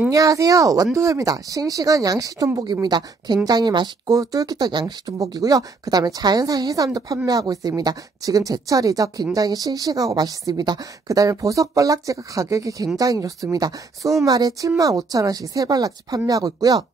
안녕하세요. 원도서입니다. 싱싱한 양식 전복입니다. 굉장히 맛있고 쫄깃한 양식 전복이고요. 그 다음에 자연산 해삼도 판매하고 있습니다. 지금 제철이죠. 굉장히 싱싱하고 맛있습니다. 그 다음에 보석발락지가 가격이 굉장히 좋습니다. 20마리에 75,000원씩 세발락지 판매하고 있고요.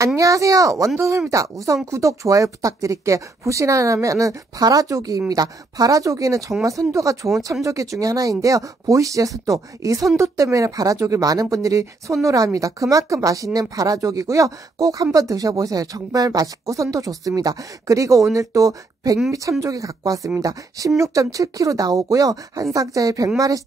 안녕하세요. 원도소입니다. 우선 구독, 좋아요 부탁드릴게요. 보시라면은 바라조기입니다. 바라조기는 정말 선도가 좋은 참조기 중에 하나인데요. 보이시죠, 선도? 이 선도 때문에 바라조기 많은 분들이 선호를 합니다. 그만큼 맛있는 바라조기고요. 꼭 한번 드셔보세요. 정말 맛있고 선도 좋습니다. 그리고 오늘 또 백미 참조기 갖고 왔습니다. 16.7kg 나오고요. 한 상자에 100마리씩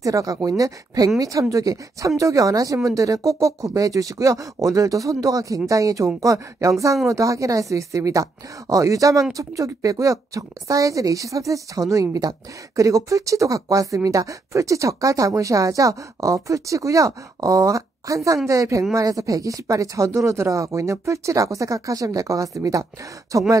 들어가고 있는 백미 참조기. 참조기 원하신 분들은 꼭꼭 구매해 주시고요. 오늘도 선도가 굉장히 좋은 걸 영상으로도 확인할 수 있습니다. 어, 유자망 참조기 빼고요. 사이즈는 23cm 전후입니다. 그리고 풀치도 갖고 왔습니다. 풀치 젓갈 담으셔야죠. 어, 풀치고요. 어, 한 상자에 100마리에서 120마리 전으로 들어가고 있는 풀치라고 생각하시면 될 것 같습니다. 정말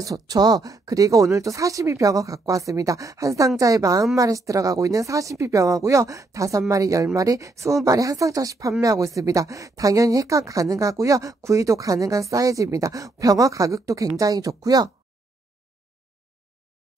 좋죠. 그리고 오늘도 42 병어 갖고 왔습니다. 한 상자에 40마리씩 들어가고 있는 42 병어고요. 5마리, 10마리, 20마리 한 상자씩 판매하고 있습니다. 당연히 핵각 가능하고요. 구이도 가능한 사이즈입니다. 병어 가격도 굉장히 좋고요.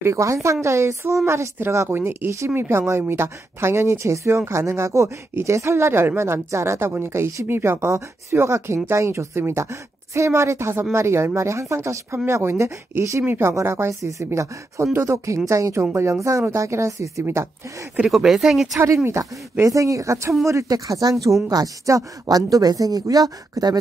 그리고 한 상자에 20마리씩 들어가고 있는 22 병어입니다. 당연히 재수용 가능하고 이제 설날이 얼마 남지 않았다 보니까 22 병어 수요가 굉장히 좋습니다. 3마리, 5마리, 10마리 한 상자씩 판매하고 있는 22 병어라고 할 수 있습니다. 선도도 굉장히 좋은 걸 영상으로도 확인할 수 있습니다. 그리고 매생이 철입니다. 매생이가 천물일 때 가장 좋은 거 아시죠? 완도 매생이고요. 그 다음에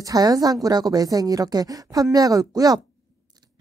자연산구라고 매생이 이렇게 판매하고 있고요.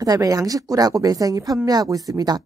그 다음에 양식굴하고 매생이 판매하고 있습니다.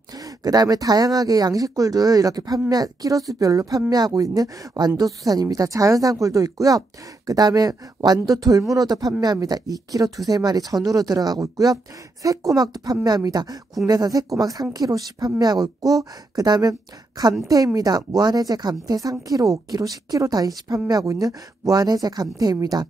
그 다음에 다양하게 양식굴들 이렇게 판매, 키로수별로 판매하고 있는 완도수산입니다. 자연산 굴도 있고요. 그 다음에 완도 돌문어도 판매합니다. 2kg 두세 마리 전으로 들어가고 있고요. 새꼬막도 판매합니다. 국내산 새꼬막 3kg씩 판매하고 있고, 그 다음에 감태입니다. 무한해제 감태 3kg, 5kg, 10kg 단위씩 판매하고 있는 무한해제 감태입니다.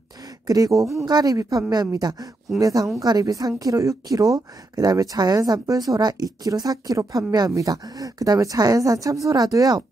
그리고 홍가리비 판매합니다. 국내산 홍가리비 3kg, 6kg, 그 다음에 자연산 뿔소라 2kg, 4kg 판매합니다. 그 다음에 자연산 참소라도요.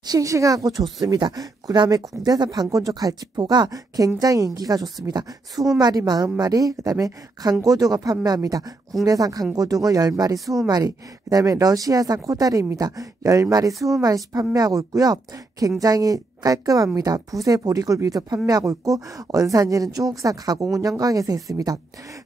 싱싱하고 좋습니다. 그 다음에 국내산 방건조 갈치포가 굉장히 인기가 좋습니다. 20마리, 40마리, 그 다음에 강고등어 판매합니다. 국내산 강고등어 10마리, 20마리, 그 다음에 러시아산 코다리입니다. 10마리, 20마리씩 판매하고 있고요. 굉장히 깔끔합니다. 부세 보리굴비도 판매하고 있고 원산지는 중국산 가공은 영광에서 했습니다.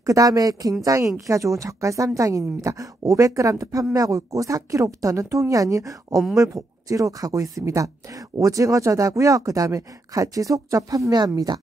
그 다음에 굉장히 인기가 좋은 젓갈 쌈장인입니다. 500g도 판매하고 있고 4kg부터는 통이 아닌 엄물 복지로 가고 있습니다. 오징어 젓하고요. 그 다음에 같이 속젓 판매합니다.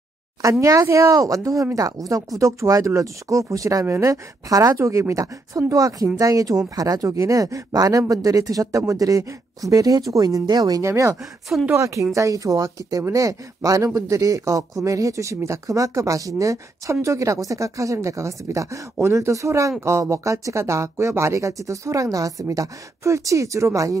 안녕하세요. 원동서입니다. 우선 구독, 좋아요 눌러주시고 보시라면은 바라조기입니다. 선도가 굉장히 좋은 바라조기는 많은 분들이 드셨던 분들이 구매를 해주고 있는데요. 왜냐면 선도가 굉장히 좋았기 때문에 많은 분들이 어, 구매를 해주십니다. 그만큼 맛있는 참조기라고 생각하시면 될 것 같습니다. 오늘도 소랑 어, 먹갈치가 나왔고요. 마리갈치도 소랑 나왔습니다. 풀치 위주로 많이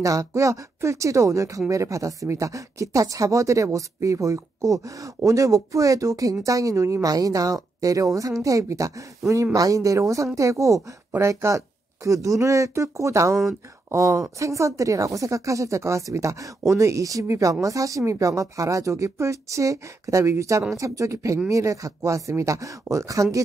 나왔고요. 풀치도 오늘 경매를 받았습니다. 기타 잡어들의 모습이 보이고 오늘 목포에도 굉장히 눈이 많이 나, 내려온 상태입니다. 눈이 많이 내려온 상태고 뭐랄까 그 눈을 뚫고 나온 어, 생선들이라고 생각하셔도 될 것 같습니다. 오늘 22병어, 42병어, 바라조기, 풀치, 그 다음에 유자망 참조기, 백미를 갖고 왔습니다. 어, 감기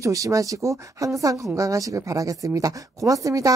조심하시고 항상 건강하시길 바라겠습니다. 고맙습니다.